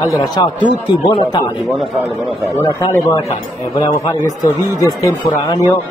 Allora, ciao a tutti, buon Ciao a Natale. tutti, Buon Natale, buon Natale. Buon Natale, buon Natale. Eh, volevamo fare questo video estemporaneo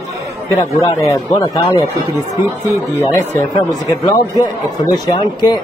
per augurare buon Natale a tutti gli iscritti di Alessio e Fra Musica e Vlog e con noi c'è anche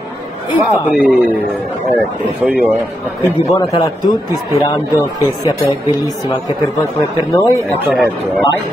il Fabri, ecco, eh, so io, eh. Quindi buon Natale a tutti, sperando che sia bellissimo anche per voi come per noi. Eh, Ecco, certo, eh. vai.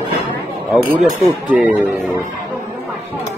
Auguri a tutti.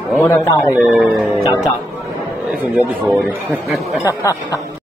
Buon Natale. Eh, ciao ciao. E sono già di fuori.